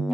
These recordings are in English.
I've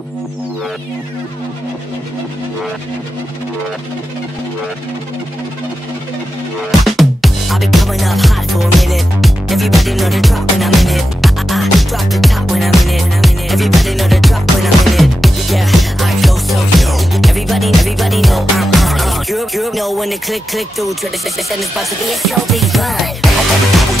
been coming up hot for a minute. Everybody know the drop when I'm in it. I, I, I drop the top when I'm in it. Everybody know the drop when I'm in it. Yeah, I go so yo. Everybody, everybody know I'm on. You, you know when they click, click through. Try to send this about to be a show, be fun.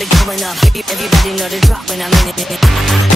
Been going up. Everybody know the drop when I'm in it.